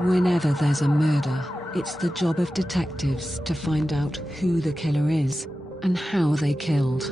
Whenever there's a murder, it's the job of detectives to find out who the killer is and how they killed.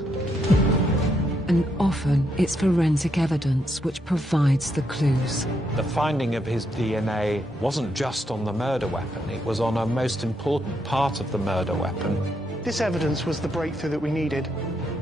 And often it's forensic evidence which provides the clues. The finding of his DNA wasn't just on the murder weapon, it was on a most important part of the murder weapon. This evidence was the breakthrough that we needed.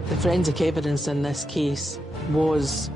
The forensic evidence in this case was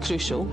crucial.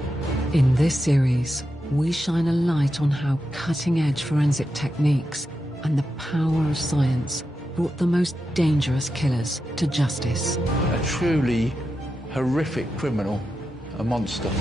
In this series, we shine a light on how cutting-edge forensic techniques and the power of science brought the most dangerous killers to justice. A truly horrific criminal, a monster.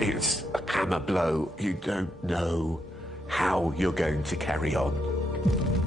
It's a hammer blow. You don't know how you're going to carry on.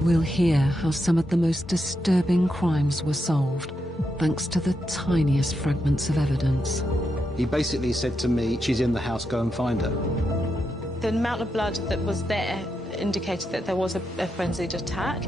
We'll hear how some of the most disturbing crimes were solved thanks to the tiniest fragments of evidence. He basically said to me, she's in the house, go and find her. The amount of blood that was there indicated that there was a, a frenzied attack.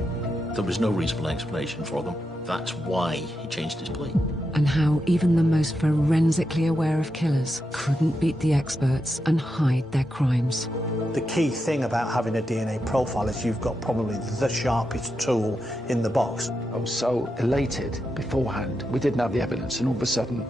There was no reasonable explanation for them. That's why he changed his plea. And how even the most forensically aware of killers couldn't beat the experts and hide their crimes. The key thing about having a DNA profile is you've got probably the sharpest tool in the box. I was so elated beforehand. We didn't have the evidence, and all of a sudden,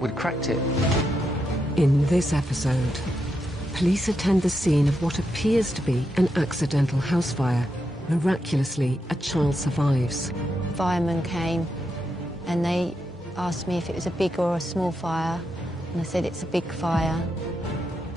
we'd cracked it. In this episode, police attend the scene of what appears to be an accidental house fire. Miraculously, a child survives. Firemen came and they asked me if it was a big or a small fire, and I said it's a big fire.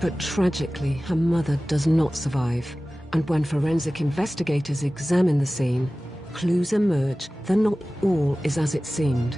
But tragically, her mother does not survive. And when forensic investigators examine the scene, clues emerge that not all is as it seemed.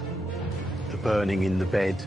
The burning in the bed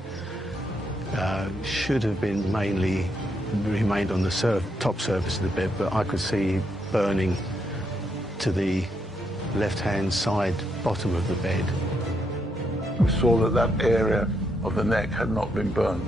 uh, should have been mainly remained on the sur top surface of the bed, but I could see burning to the left-hand side bottom of the bed. We saw that that area of the neck had not been burned.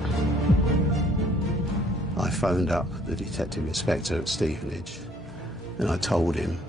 I phoned up the detective inspector at Stevenage and I told him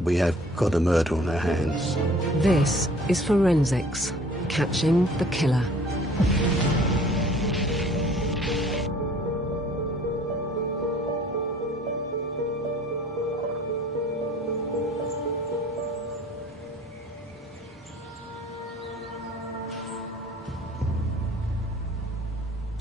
we have got a murder on our hands. This is forensics, catching the killer.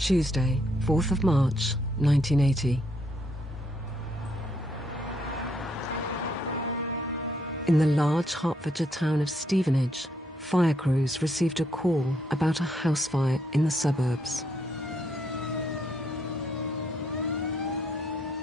Tuesday, 4th of March, 1980. In the large Hertfordshire town of Stevenage, fire crews received a call about a house fire in the suburbs.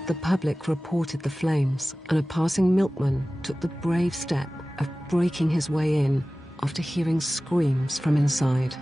The public reported the flames, and a passing milkman took the brave step of breaking his way in after hearing screams from inside.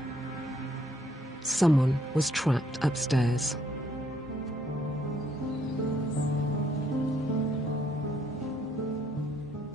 Someone was trapped upstairs.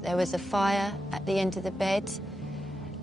There was a fire at the end of the bed,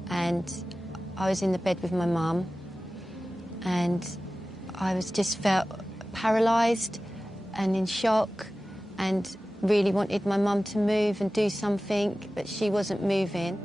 and I was in the bed with my mum, and I was just felt paralysed and in shock, and really wanted my mum to move and do something, but she wasn't moving.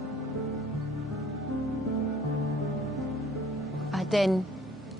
I then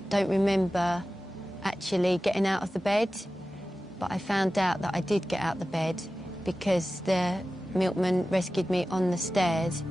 don't remember actually getting out of the bed, but I found out that I did get out of the bed because the milkman rescued me on the stairs.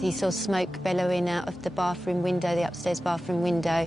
He saw smoke bellowing out of the bathroom window, the upstairs bathroom window.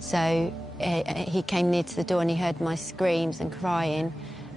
So uh, he came near to the door and he heard my screams and crying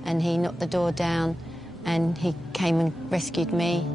and he knocked the door down and he came and rescued me.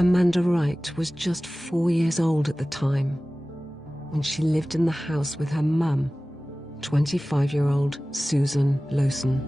Amanda Wright was just four years old at the time when she lived in the house with her mum, 25-year-old Susan Lowson.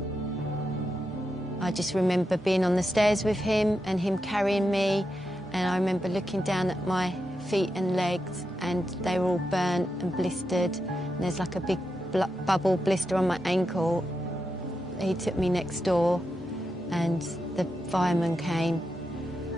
I just remember being on the stairs with him and him carrying me and I remember looking down at my feet and legs and they were all burnt and blistered and there's like a big bubble blister on my ankle. He took me next door and the firemen came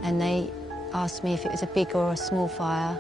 and they asked me if it was a big or a small fire,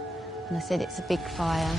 and I said it's a big fire.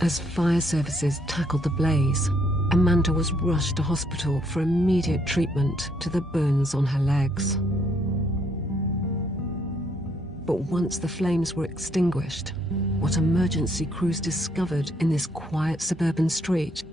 As fire services tackled the blaze, Amanda was rushed to hospital for immediate treatment to the burns on her legs. But once the flames were extinguished, what emergency crews discovered in this quiet suburban street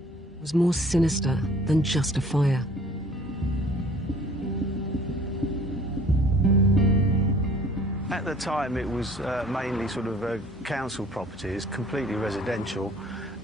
was more sinister than just a fire. Time, it was uh, mainly sort of uh, council properties, completely residential,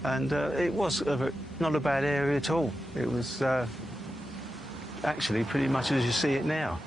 and uh, it was a, not a bad area at all. It was uh, actually pretty much as you see it now.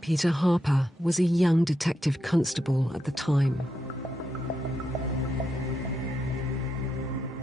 Peter Harper was a young detective constable at the time.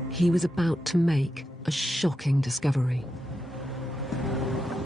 He was about to make a shocking discovery.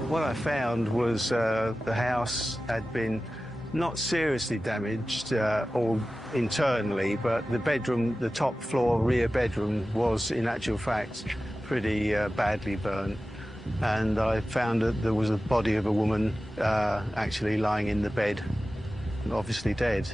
What I found was uh, the house had been not seriously damaged uh, or internally, but the bedroom, the top floor rear bedroom was in actual fact pretty uh, badly burnt. And I found that there was a body of a woman uh, actually lying in the bed, obviously dead.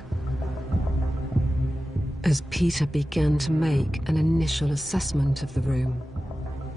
As Peter began to make an initial assessment of the room,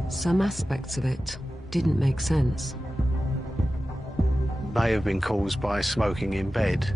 some aspects of it didn't make sense may have been caused by smoking in bed,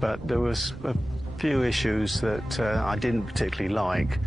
but there was a few issues that uh, I didn't particularly like,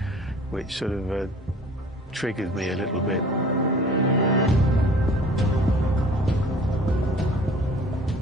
which sort of uh, triggered me a little bit.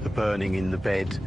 The burning in the bed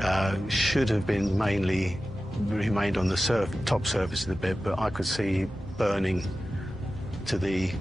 uh, should have been mainly remained on the surf top surface of the bed, but I could see burning to the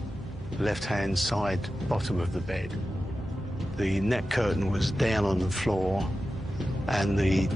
left-hand side bottom of the bed. The net curtain was down on the floor and the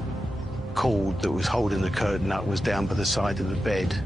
cord that was holding the curtain up was down by the side of the bed,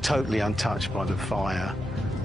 totally untouched by the fire.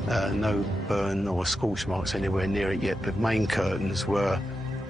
Uh, no burn or scorch marks anywhere near it yet. The main curtains were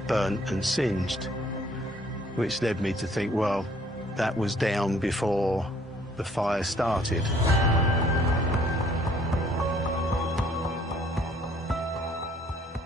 burnt and singed, which led me to think, well, that was down before the fire started.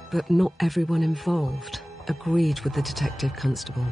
But not everyone involved agreed with the detective constable.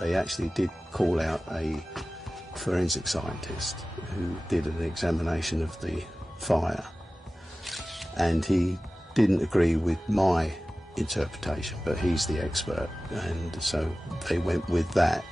They actually did call out a forensic scientist who did an examination of the fire and he didn't agree with my interpretation, but he's the expert, and so they went with that,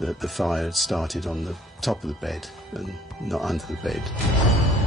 that the fire started on the top of the bed and not under the bed.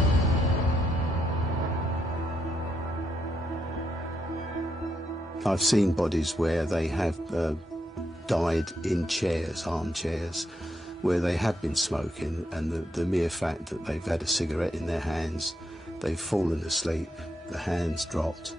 I've seen bodies where they have uh, died in chairs, armchairs, where they have been smoking, and the, the mere fact that they've had a cigarette in their hands, they've fallen asleep, the hands dropped,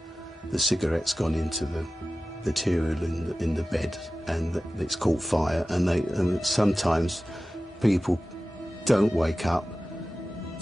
the cigarette's gone into the material in the, in the bed, and it's caught fire. And they and sometimes people don't wake up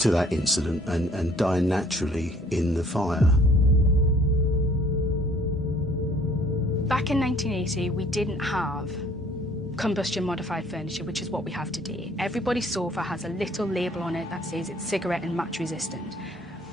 to that incident and, and die naturally in the fire. Back in 1980, we didn't have combustion modified furniture, which is what we have today. Everybody's sofa has a little label on it that says it's cigarette and match resistant.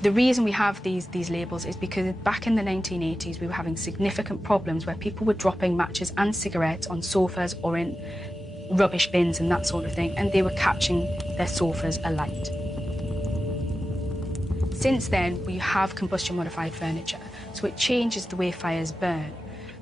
The reason we have these, these labels is because back in the 1980s, we were having significant problems where people were dropping matches and cigarettes on sofas or in rubbish bins and that sort of thing, and they were catching their sofas alight. Since then, we have combustion modified furniture, so it changes the way fires burn.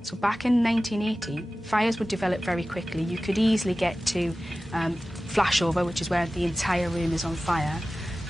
So back in 1980, fires would develop very quickly. You could easily get to um, flashover, which is where the entire room is on fire.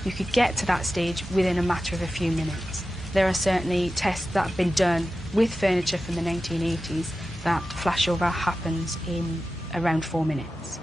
You could get to that stage within a matter of a few minutes. There are certainly tests that have been done with furniture from the 1980s that flashover happens in around four minutes.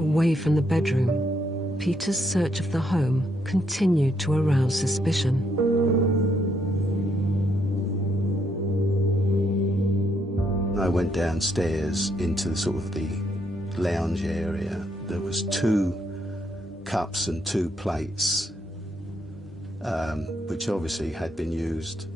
Away from the bedroom, Peter's search of the home continued to arouse suspicion. Went downstairs into the sort of the lounge area. There was two cups and two plates, um, which obviously had been used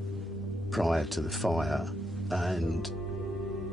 prior to the fire, and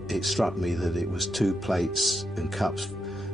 it struck me that it was two plates and cups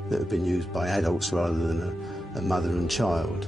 that had been used by adults rather than a, a mother and child.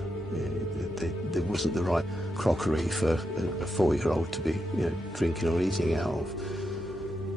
there wasn't the right crockery for a four-year-old to be you know, drinking or eating out of.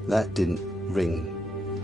That didn't ring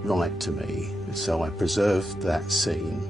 right to me, so I preserved that scene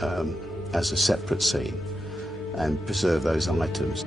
um, as a separate scene and preserved those items.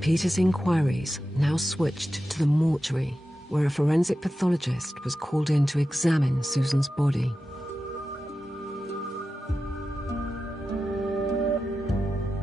Peter's inquiries now switched to the mortuary, where a forensic pathologist was called in to examine Susan's body.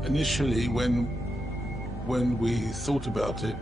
Initially, when when we thought about it,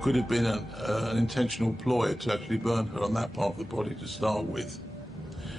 could have been an, uh, an intentional ploy to actually burn her on that part of the body to start with.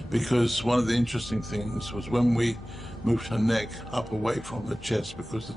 Because one of the interesting things was when we moved her neck up away from her chest because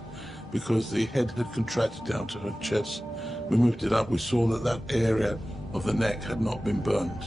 because the head had contracted down to her chest. We moved it up, we saw that that area of the neck had not been burned.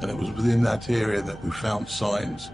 And it was within that area that we found signs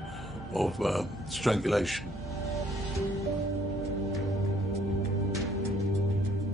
of uh, strangulation.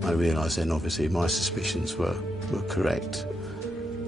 I realised then, obviously, my suspicions were, were correct.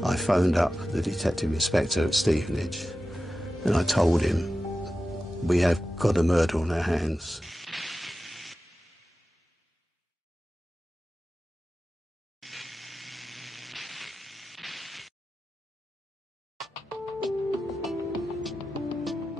I phoned up the detective inspector at Stevenage and I told him, we have got a murder on our hands.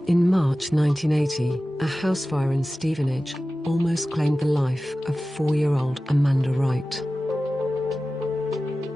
In March 1980, a house fire in Stevenage almost claimed the life of four-year-old Amanda Wright.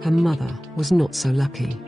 Her mother was not so lucky.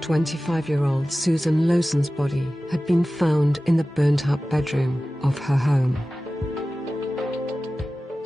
25-year-old Susan Lowson's body had been found in the burnt-up bedroom of her home.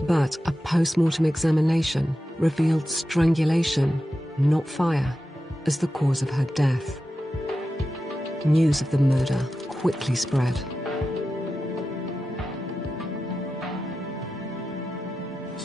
But a post-mortem examination revealed strangulation, not fire, as the cause of her death. News of the murder quickly spread.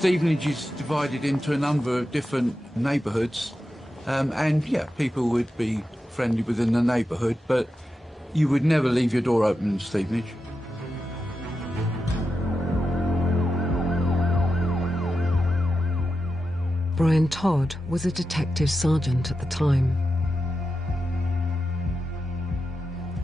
Stevenage is divided into a number of different neighbourhoods, um, and yeah, people would be friendly within the neighbourhood, but you would never leave your door open in Stevenage. Brian Todd was a detective sergeant at the time.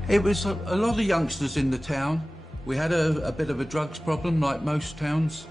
It was a, a lot of youngsters in the town. We had a, a bit of a drugs problem, like most towns.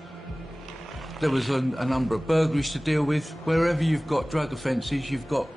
There was a, a number of burglaries to deal with. Wherever you've got drug offences, you've got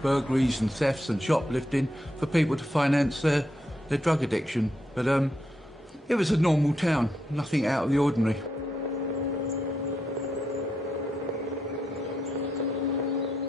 burglaries and thefts and shoplifting for people to finance their, their drug addiction. But um, it was a normal town, nothing out of the ordinary.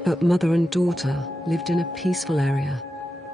But mother and daughter lived in a peaceful area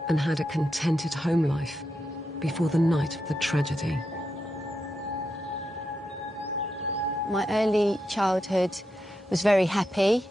and had a contented home life before the night of the tragedy. My early childhood was very happy.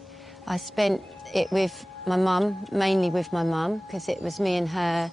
I spent it with my mum, mainly with my mum, because it was me and her,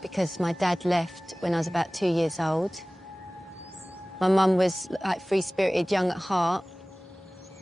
because my dad left when I was about two years old. My mum was like free-spirited, young at heart.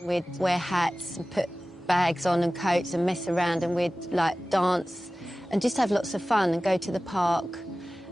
We'd wear hats and put bags on and coats and mess around and we'd like dance and just have lots of fun and go to the park.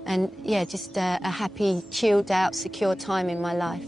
And yeah, just a, a happy, chilled out, secure time in my life.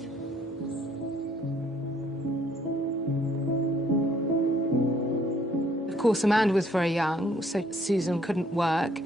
Course, Amanda was very young, so Susan couldn't work.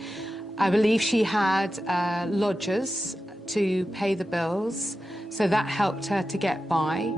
I believe she had uh, lodgers to pay the bills, so that helped her to get by.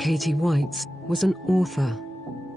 Katie Weitz was an author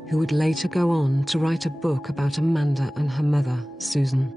who would later go on to write a book about Amanda and her mother, Susan.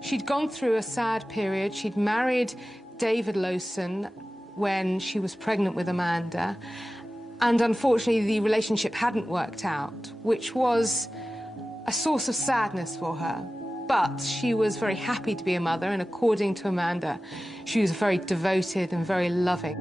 She'd gone through a sad period. She'd married David Lowson when she was pregnant with Amanda. And unfortunately, the relationship hadn't worked out, which was a source of sadness for her. But she was very happy to be a mother, and according to Amanda, she was very devoted and very loving.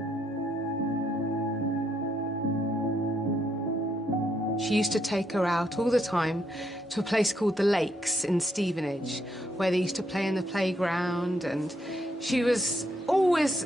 She used to take her out all the time to a place called the Lakes in Stevenage, where they used to play in the playground, and she was always,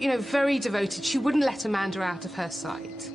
you know, very devoted. She wouldn't let Amanda out of her sight.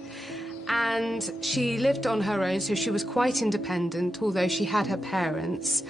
And she lived on her own, so she was quite independent, although she had her parents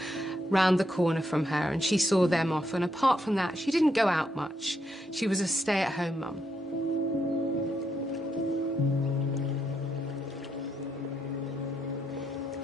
round the corner from her and she saw them off. And apart from that, she didn't go out much. She was a stay-at-home mum.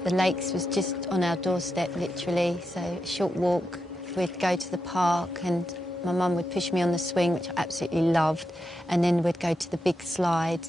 The lakes was just on our doorstep, literally, so a short walk. We'd go to the park and my mum would push me on the swing, which I absolutely loved, and then we'd go to the big slide.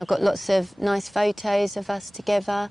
I've got lots of nice photos of us together.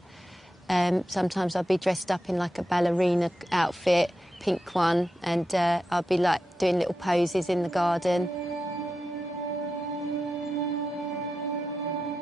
Um, sometimes I'd be dressed up in like a ballerina outfit, pink one, and uh, I'd be like doing little poses in the garden.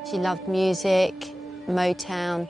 She loved music, Motown,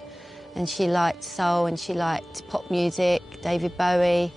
and she liked soul and she liked pop music, David Bowie.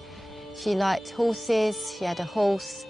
She liked horses, she had a horse,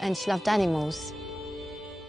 and she loved animals.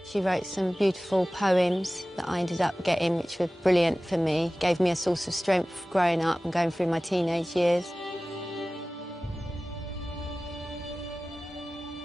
She wrote some beautiful poems that I ended up getting, which were brilliant for me, gave me a source of strength growing up and going through my teenage years.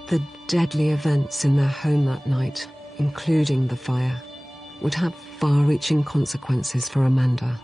The deadly events in their home that night, including the fire, would have far reaching consequences for Amanda.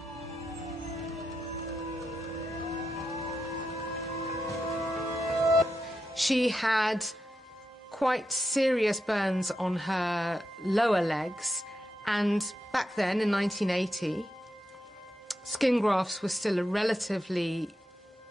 She had quite serious burns on her lower legs, and back then in 1980, skin grafts were still a relatively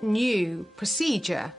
new procedure,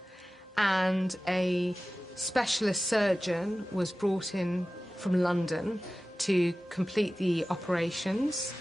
and a specialist surgeon was brought in from London to complete the operations.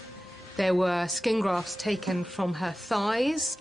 There were skin grafts taken from her thighs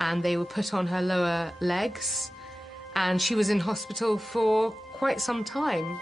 and they were put on her lower legs and she was in hospital for quite some time.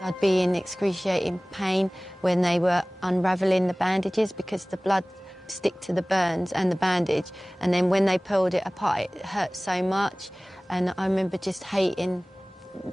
I'd be in excruciating pain when they were unravelling the bandages because the blood stick to the burns and the bandage. And then when they pulled it apart it hurt so much. And I remember just hating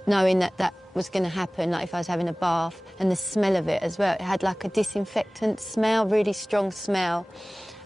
knowing that that was going to happen like if I was having a bath. And the smell of it as well. It had like a disinfectant smell really strong smell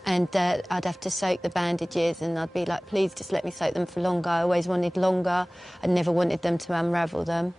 and uh, I'd have to soak the bandages and I'd be like please just let me soak them for longer. I always wanted longer. I never wanted them to unravel them.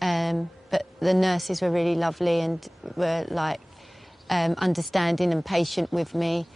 Um, but the nurses were really lovely and were like um, understanding and patient with me.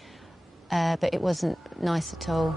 Uh, but it wasn't nice at all.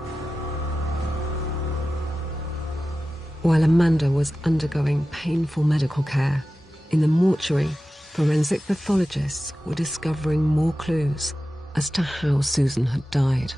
While Amanda was undergoing painful medical care, in the mortuary, forensic pathologists were discovering more clues as to how Susan had died.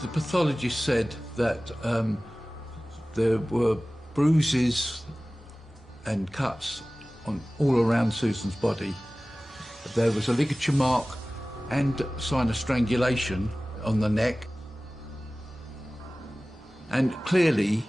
The pathologist said that um, there were bruises and cuts on all around Susan's body. There was a ligature mark and sign of strangulation on the neck. And clearly,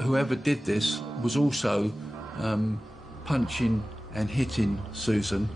whoever did this was also um, punching and hitting Susan,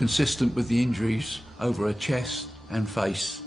consistent with the injuries over her chest and face.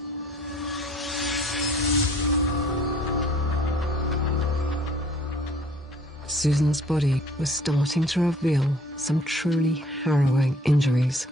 Susan's body was starting to reveal some truly harrowing injuries.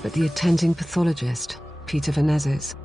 But the attending pathologist, Peter Vanezis,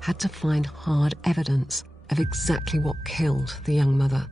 had to find hard evidence of exactly what killed the young mother.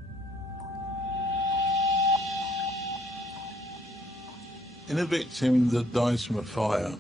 In a victim that dies from a fire,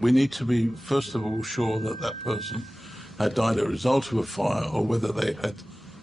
we need to be, first of all, sure that that person had died as a result of a fire or whether they had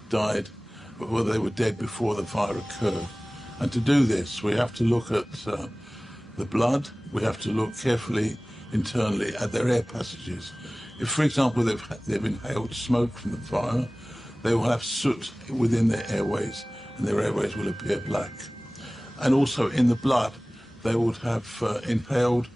died, whether they were dead before the fire occurred. And to do this, we have to look at uh, the blood, we have to look carefully internally at their air passages. If, for example, they've, they've inhaled smoke from the fire, they will have soot within their airways, and their airways will appear black. And also in the blood, they would have uh, inhaled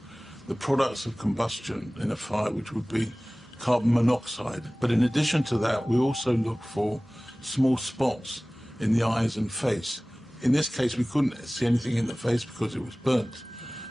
the products of combustion in a fire, which would be carbon monoxide. But in addition to that, we also look for small spots in the eyes and face. In this case, we couldn't see anything in the face because it was burnt.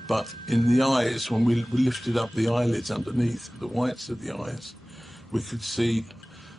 But in the eyes, when we, lifted up the eyelids underneath, the whites of the eyes, we could see,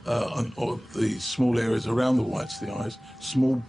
uh, or the small areas around the whites of the eyes, small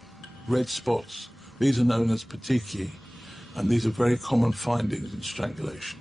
red spots. These are known as petechiae, and these are very common findings in strangulation.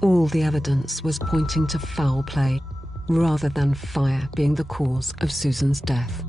All the evidence was pointing to foul play, rather than fire being the cause of Susan's death.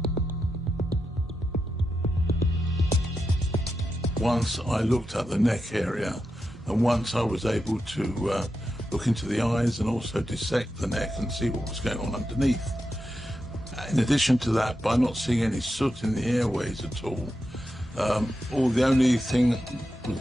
Once I looked at the neck area, and once I was able to uh, look into the eyes and also dissect the neck and see what was going on underneath. In addition to that, by not seeing any soot in the airways at all, um, all the only thing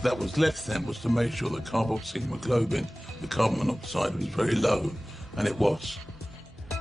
that was left then was to make sure that carboxyhemoglobin, the carbon monoxide, was very low, and it was.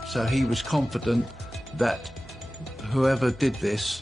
So he was confident that whoever did this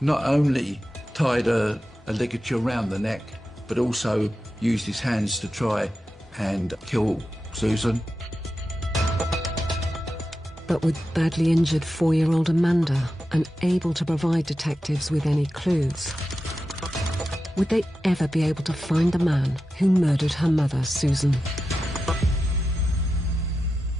not only tied a, a ligature around the neck, but also used his hands to try and kill Susan. But with badly injured four-year-old Amanda unable to provide detectives with any clues, would they ever be able to find the man who murdered her mother, Susan?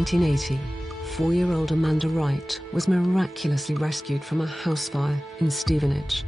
1980, four-year-old Amanda Wright was miraculously rescued from a house fire in Stevenage.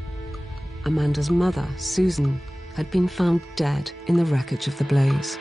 Amanda's mother, Susan, had been found dead in the wreckage of the blaze.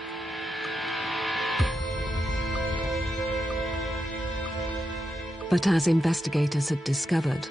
But as investigators had discovered,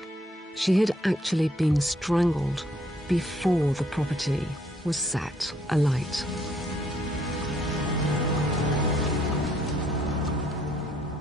she had actually been strangled before the property was set alight.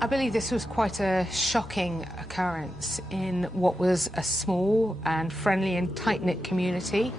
Believe this was quite a shocking occurrence in what was a small and friendly and tight knit community.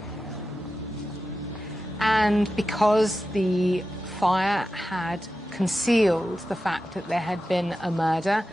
And because the fire had concealed the fact that there had been a murder,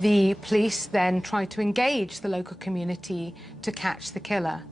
the police then tried to engage the local community to catch the killer.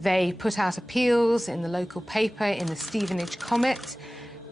They put out appeals in the local paper, in the Stevenage Comet,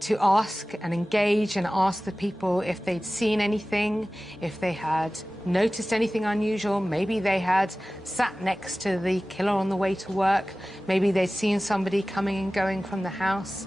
to ask and engage and ask the people if they'd seen anything, if they had noticed anything unusual. Maybe they had sat next to the killer on the way to work. Maybe they'd seen somebody coming and going from the house.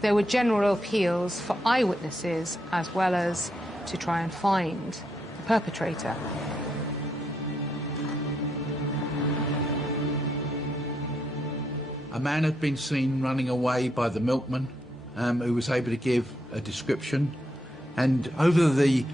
There were general appeals for eyewitnesses as well as to try and find the perpetrator. A man had been seen running away by the milkman um, who was able to give a description. And over the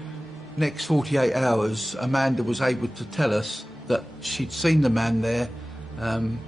next 48 hours, Amanda was able to tell us that she'd seen the man there, um,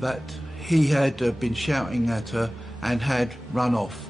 that he had uh, been shouting at her and had run off.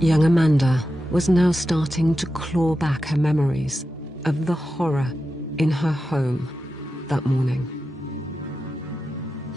Young Amanda was now starting to claw back her memories of the horror in her home that morning.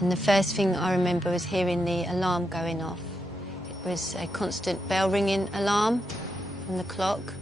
And the first thing I remember was hearing the alarm going off. It was a constant bell ringing alarm from the clock.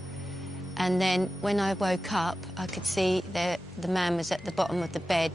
And then when I woke up, I could see that the man was at the bottom of the bed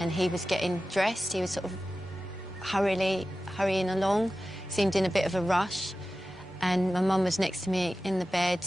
and he was getting dressed. He was sort of hurriedly hurrying along, seemed in a bit of a rush. And my mum was next to me in the bed.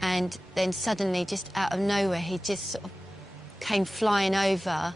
And then suddenly, just out of nowhere, he just sort of came flying over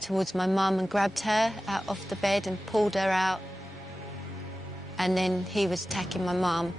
towards my mum and grabbed her out of the bed and pulled her out. And then he was attacking my mum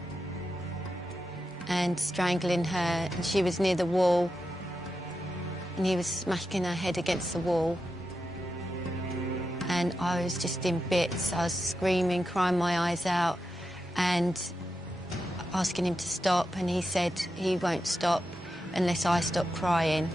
and strangling her, and she was near the wall, and he was smacking her head against the wall. And I was just in bits. I was screaming, crying my eyes out, and asking him to stop, and he said he won't stop unless I stop crying.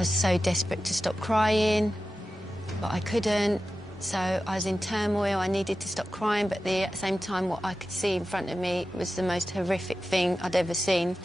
Was so desperate to stop crying, but I couldn't. So I was in turmoil. I needed to stop crying, but the, at the same time, what I could see in front of me was the most horrific thing I'd ever seen.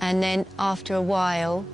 And then after a while,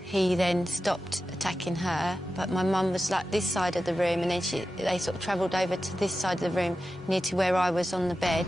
he then stopped attacking her, but my mum was like this side of the room, and then she, they sort of travelled over to this side of the room, near to where I was on the bed,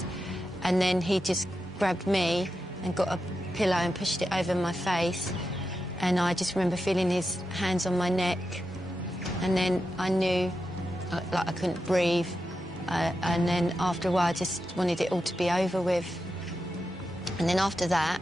and then he just grabbed me and got a pillow and pushed it over my face, and I just remember feeling his hands on my neck, and then I knew uh, like I couldn't breathe, uh, and then after a while I just wanted it all to be over with. And then after that,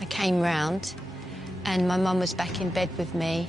I came round, and my mum was back in bed with me,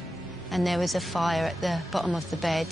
and there was a fire at the bottom of the bed,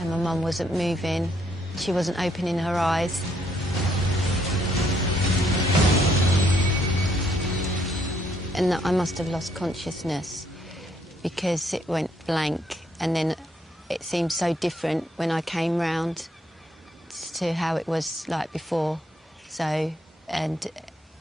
and my mum wasn't moving. She wasn't opening her eyes. And that I must have lost consciousness because it went blank and then it seemed so different when I came round to how it was like before. So, and,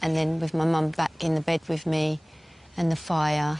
and then with my mum back in the bed with me and the fire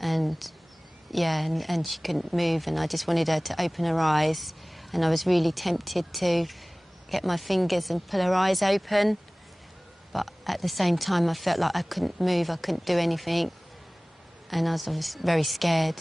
and yeah, and, and she couldn't move and I just wanted her to open her eyes and I was really tempted to get my fingers and pull her eyes open. But at the same time, I felt like I couldn't move, I couldn't do anything, and I was, very scared.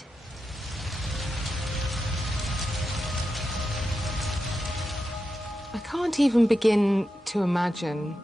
I can't even begin to imagine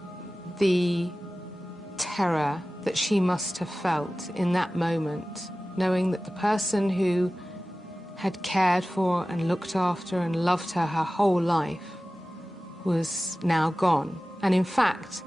the terror that she must have felt in that moment, knowing that the person who had cared for and looked after and loved her her whole life was now gone. And in fact,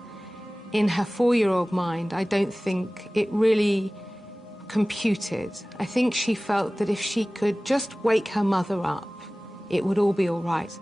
in her four year old mind, I don't think it really computed. I think she felt that if she could just wake her mother up, it would all be all right.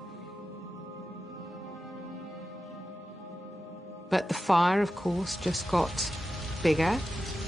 But the fire, of course, just got bigger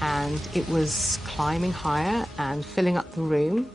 and it was climbing higher and filling up the room.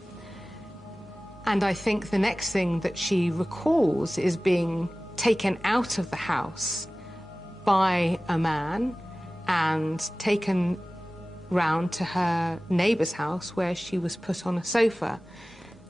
And I think the next thing that she recalls is being taken out of the house by a man and taken round to her neighbour's house where she was put on a sofa,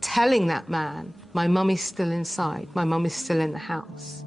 telling that man, My mummy's still inside, my mummy's still in the house.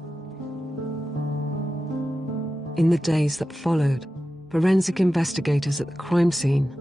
In the days that followed, forensic investigators at the crime scene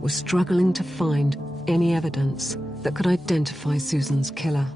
were struggling to find any evidence that could identify Susan's killer.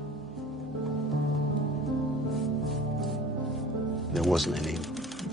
There wasn't any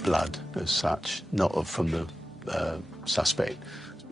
blood as such, not from the uh, suspect.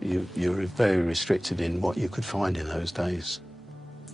You, you were very restricted in what you could find in those days.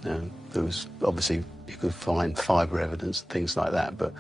There was obviously you could find fibre evidence, things like that, but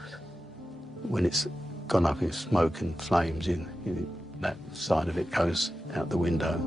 when it's gone up in smoke and flames, in, in that side of it goes out the window.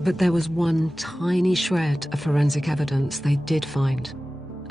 But there was one tiny shred of forensic evidence they did find,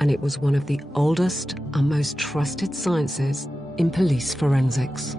and it was one of the oldest and most trusted sciences in police forensics.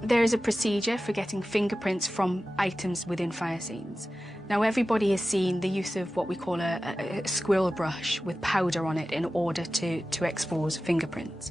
There is a procedure for getting fingerprints from items within fire scenes. Now, everybody has seen the use of what we call a, a, a squirrel brush with powder on it in order to, to expose fingerprints.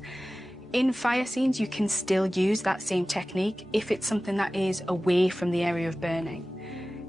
In fire scenes, you can still use that same technique if it's something that is away from the area of burning.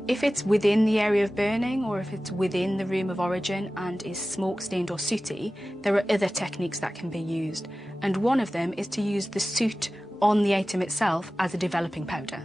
If it's within the area of burning or if it's within the room of origin and is smoke stained or sooty, there are other techniques that can be used. And one of them is to use the soot on the item itself as a developing powder.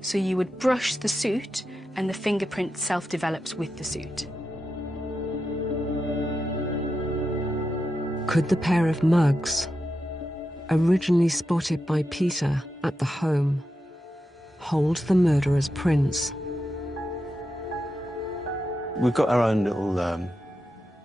So you would brush the soot and the fingerprint self develops with the soot. Could the pair of mugs, originally spotted by Peter at the home, hold the murderer's prints? We've got our own little um,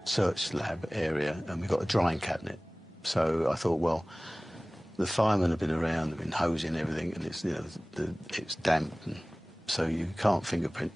search lab area and we've got a drying cabinet. So I thought, well, the firemen have been around, they've been hosing everything, and it's you know the, it's damp, and so you can't fingerprint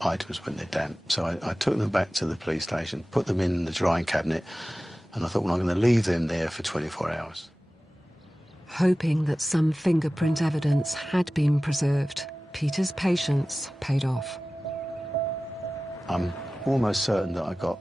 items when they're damp. So I, I, took them back to the police station, put them in the drying cabinet, and I thought, well, I'm going to leave them there for 24 hours. Hoping that some fingerprint evidence had been preserved, Peter's patience paid off. I'm almost certain that I got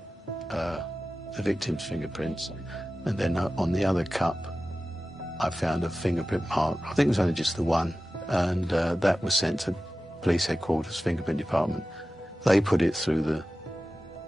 uh, the victim's fingerprints, and then uh, on the other cup, I found a fingerprint mark. I think it was only just the one, and uh, that was sent to police headquarters, fingerprint department. They put it through the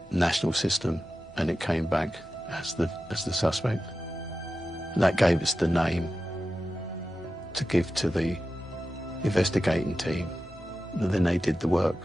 national system, and it came back as the as the suspect. And that gave us the name to give to the investigating team. And then they did the work.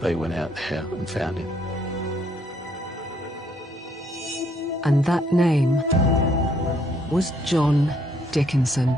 They went out there and found him. And that name was John Dickinson.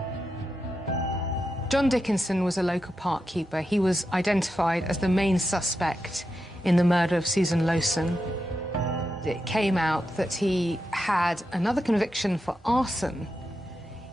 John Dickinson was a local park keeper. He was identified as the main suspect in the murder of Susan Lowson. It came out that he had another conviction for arson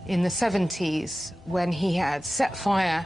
in the 70s when he had set fire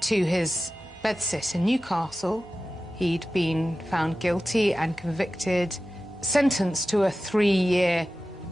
to his bedsit in Newcastle. He'd been found guilty and convicted, sentenced to a three year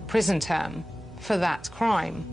prison term for that crime.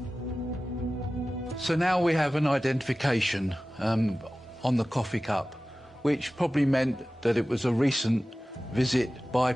So now we have an identification um, on the coffee cup, which probably meant that it was a recent visit by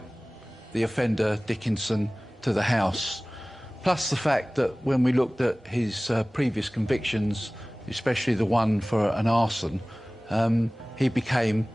the offender, Dickinson, to the house. Plus the fact that when we looked at his uh, previous convictions, especially the one for an arson, um, he became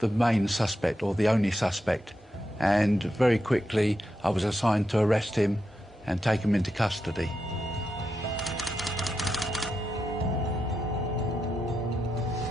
the main suspect or the only suspect. And very quickly, I was assigned to arrest him and take him into custody.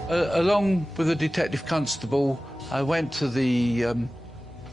Uh, along with the detective constable, I went to the um,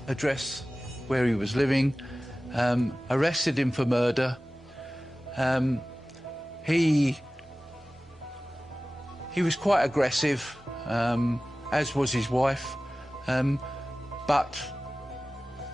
address where he was living, um, arrested him for murder. Um, he he was quite aggressive, um, as was his wife, um, but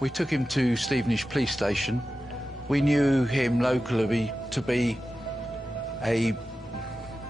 we took him to Stevenage Police Station. We knew him locally to be a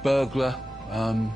burglar. Um,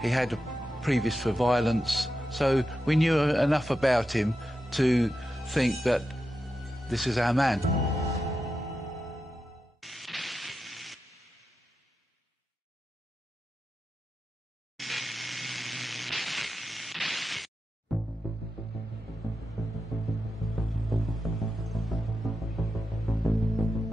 he had a previous for violence, so we knew enough about him to think that this is our man.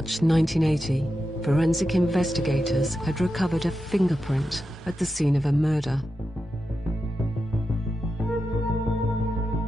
March 1980, forensic investigators had recovered a fingerprint at the scene of a murder.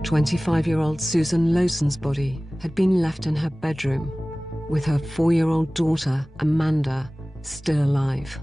25-year-old Susan Lowson's body had been left in her bedroom, with her four-year-old daughter, Amanda, still alive.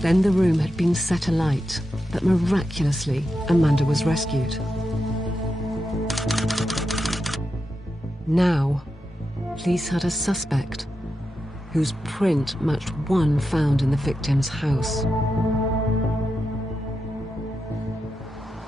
Then the room had been set alight, but miraculously, Amanda was rescued. Now, police had a suspect whose print matched one found in the victim's house.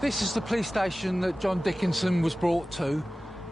This is the police station that John Dickinson was brought to.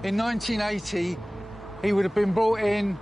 In 1980, he would have been brought in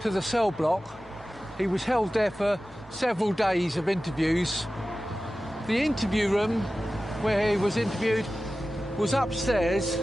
to the cell block. He was held there for several days of interviews. The interview room where he was interviewed was upstairs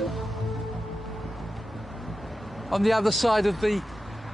on the other side of the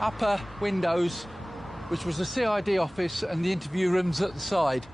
upper windows, which was the CID office and the interview rooms at the side.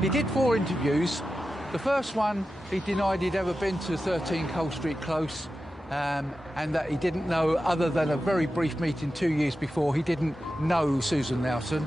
He did four interviews. The first one, he denied he'd ever been to 13 Colestrete Close um, and that he didn't know, other than a very brief meeting two years before, he didn't know Susan Nelson.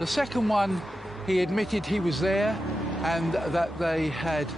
The second one, he admitted he was there and that they had,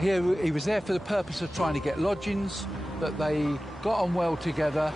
he, he was there for the purpose of trying to get lodgings, that they got on well together.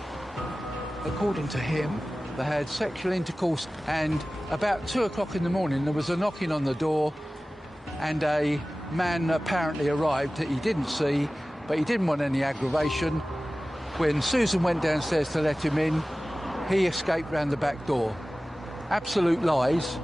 According to him, they had sexual intercourse and about two o'clock in the morning there was a knocking on the door and a man apparently arrived that he didn't see but he didn't want any aggravation. When Susan went downstairs to let him in, he escaped round the back door. Absolute lies.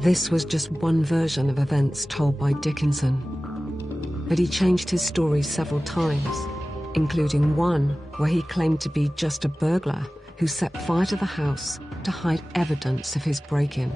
This was just one version of events told by Dickinson. But he changed his story several times, including one where he claimed to be just a burglar who set fire to the house to hide evidence of his break-in.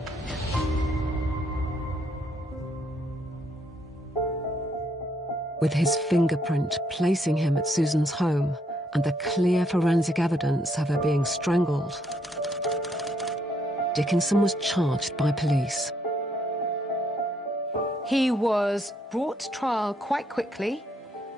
With his fingerprint placing him at Susan's home and the clear forensic evidence of her being strangled. Dickinson was charged by police. He was brought to trial quite quickly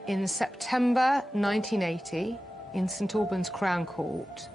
in September 1980 in St Albans Crown Court,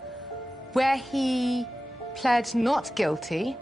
where he pled not guilty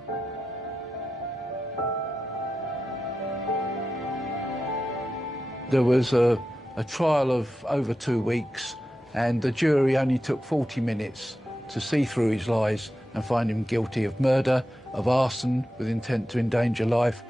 There was a, a trial of over two weeks, and the jury only took 40 minutes to see through his lies and find him guilty of murder, of arson with intent to endanger life,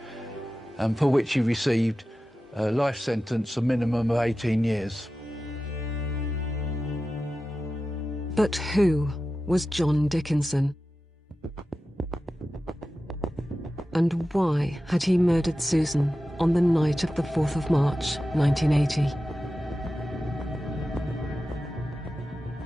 and for which he received a life sentence, a minimum of 18 years. But who was John Dickinson? And why had he murdered Susan? On the night of the 4th of March 1980.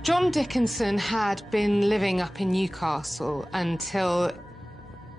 John Dickinson had been living up in Newcastle until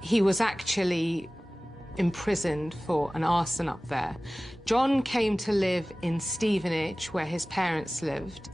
he was actually imprisoned for an arson up there. John came to live in Stevenage, where his parents lived.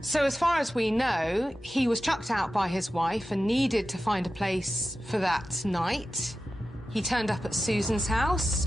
So, as far as we know, he was chucked out by his wife and needed to find a place for that night. He turned up at Susan's house.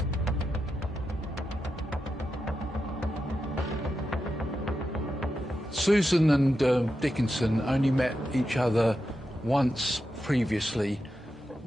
Susan and uh, Dickinson only met each other once previously,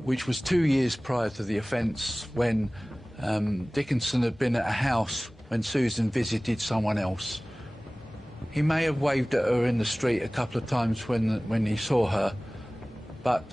which was two years prior to the offence when um, Dickinson had been at a house when Susan visited someone else. He may have waved at her in the street a couple of times when, when he saw her, but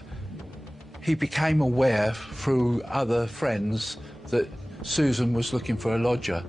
he became aware through other friends that Susan was looking for a lodger,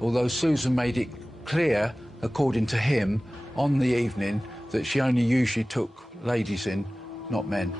although Susan made it clear, according to him, on the evening that she only usually took ladies in, not men.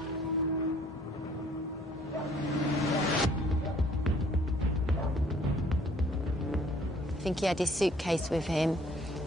I think he had his suitcase with him.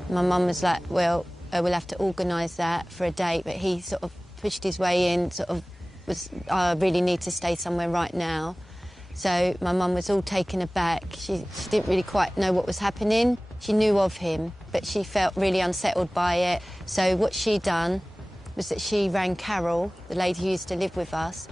My mum was like, well, uh, we'll have to organise that for a date, but he sort of pushed his way in, sort of was, I really need to stay somewhere right now. So my mum was all taken aback. She, she didn't really quite know what was happening. She knew of him, but she felt really unsettled by it. So what she done was that she rang Carol, the lady who used to live with us,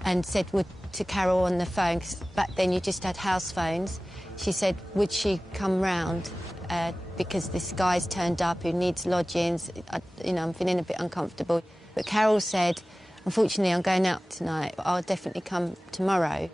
and said would to Carol on the phone, because back then you just had house phones. She said, would she come round uh, because this guy's turned up who needs lodgings. I, you know, I'm feeling a bit uncomfortable. But Carol said, unfortunately, I'm going out tonight, but I'll definitely come tomorrow.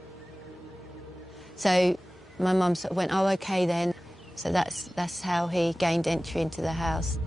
So my mum sort of went, oh, OK then. So that's, that's how he gained entry into the house.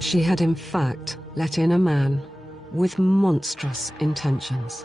She had in fact let in a man with monstrous intentions.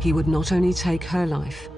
He would not only take her life,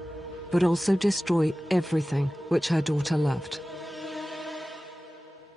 but also destroy everything which her daughter loved.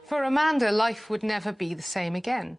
For Amanda, life would never be the same again.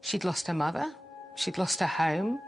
She'd lost her mother, she'd lost her home,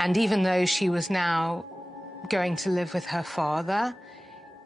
and even though she was now going to live with her father,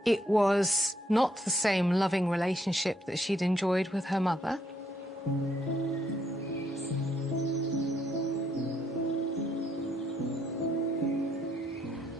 it was not the same loving relationship that she'd enjoyed with her mother.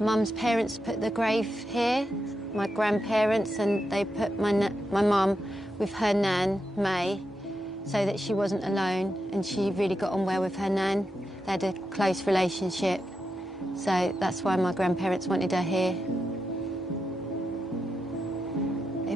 Mum's parents put the grave here, my grandparents, and they put my, my mum with her nan, May, so that she wasn't alone and she really got on well with her nan. They had a close relationship, so that's why my grandparents wanted her here.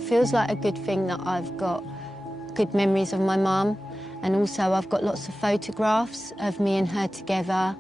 It feels like a good thing that I've got good memories of my mum and also I've got lots of photographs of me and her together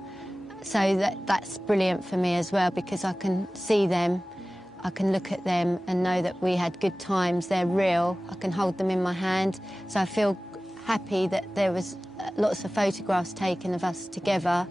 so that, that's brilliant for me as well because I can see them, I can look at them and know that we had good times, they're real, I can hold them in my hand. So I feel happy that there was lots of photographs taken of us together.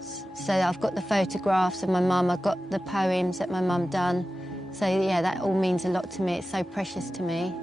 So I've got the photographs of my mum, I've got the poems that my mum done. So yeah, that all means a lot to me, it's so precious to me.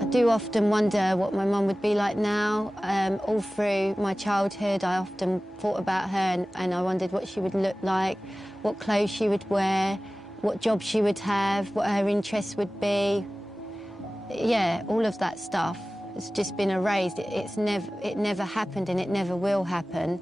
I do often wonder what my mum would be like now. Um, all through my childhood, I often thought about her and, and, I wondered what she would look like, what clothes she would wear, what job she would have, what her interests would be. Yeah, all of that stuff has just been erased. It, it's never, it never happened and it never will happen.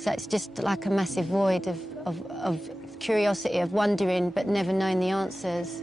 So it's just like a massive void of, of, of curiosity, of wondering but never knowing the answers.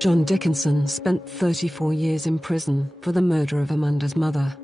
John Dickinson spent 34 years in prison for the murder of Amanda's mother.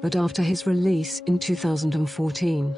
But after his release in 2014,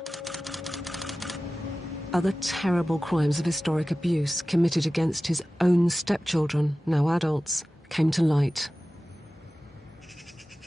other terrible crimes of historic abuse committed against his own stepchildren, now adults, came to light.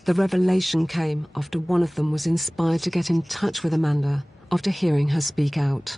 The revelation came after one of them was inspired to get in touch with Amanda after hearing her speak out.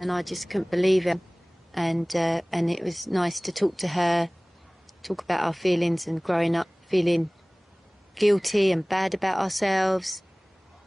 And I just couldn't believe it and uh, and it was nice to talk to her, talk about our feelings and growing up feeling guilty and bad about ourselves,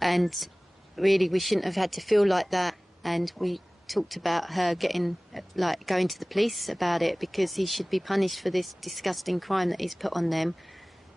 and really we shouldn't have had to feel like that. And we talked about her getting like going to the police about it because he should be punished for this disgusting crime that he's put on them.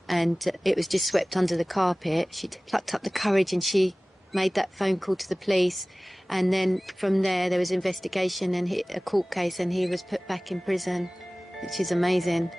And it was just swept under the carpet. She plucked up the courage and she made that phone call to the police and then from there there was investigation and a court case and he was put back in prison which is amazing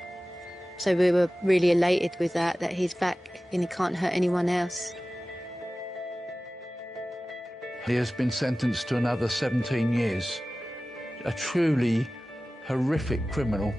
so we were really elated with that that he's back and he can't hurt anyone else he has been sentenced to another 17 years a truly horrific criminal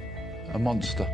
a monster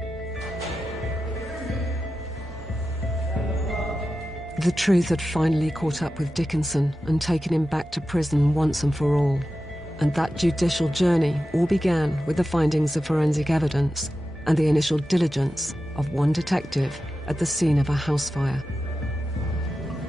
The truth had finally caught up with Dickinson and taken him back to prison once and for all. And that judicial journey all began with the findings of forensic evidence and the initial diligence of one detective at the scene of a house fire.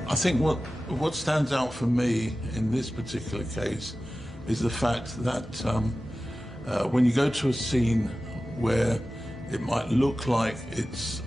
I think what what stands out for me in this particular case is the fact that um, uh, when you go to a scene where it might look like it's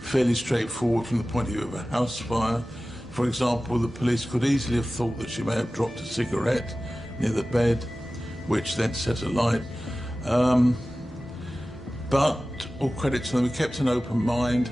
fairly straightforward from the point of view of a house fire. For example, the police could easily have thought that she may have dropped a cigarette near the bed, which then set a light. Um, but all credit to them, we kept an open mind.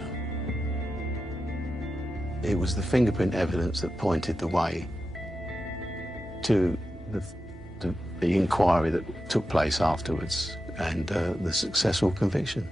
It was the fingerprint evidence that pointed the way to the, the, the inquiry that took place afterwards and uh, the successful conviction.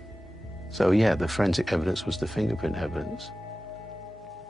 So, yeah, the forensic evidence was the fingerprint evidence.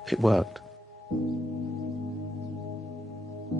It worked.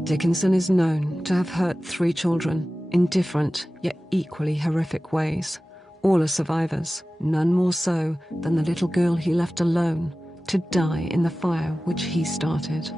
Dickinson is known to have hurt three children in different yet equally horrific ways. All are survivors, none more so than the little girl he left alone to die in the fire which he started.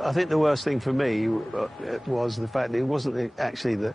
I think the worst thing for me uh, was the fact that it wasn't actually the,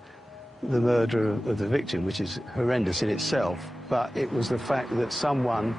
the murder of the victim, which is horrendous in itself, but it was the fact that someone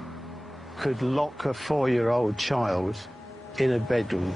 could lock a four-year-old child in a bedroom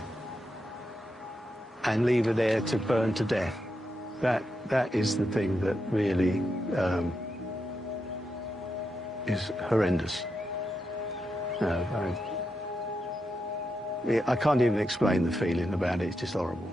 and leave her there to burn to death. That, that is the thing that really um, is horrendous. No, I, I can't even explain the feeling about it. It's just horrible.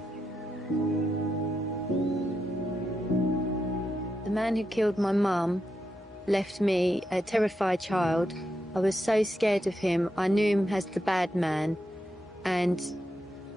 The man who killed my mum left me a terrified child. I was so scared of him. I knew him as the bad man. And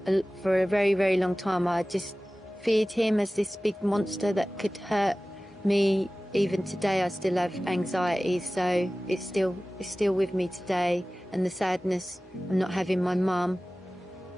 uh, for a very, very long time, I just feared him as this big monster that could hurt me. Even today, I still have anxiety, so it's still it's still with me today. And the sadness of not having my mum,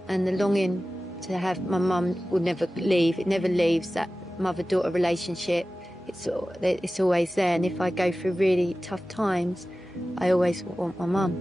and the longing to have my mum will never leave. It never leaves that mother-daughter relationship. It's it's always there. And if I go through really tough times, I always want my mum.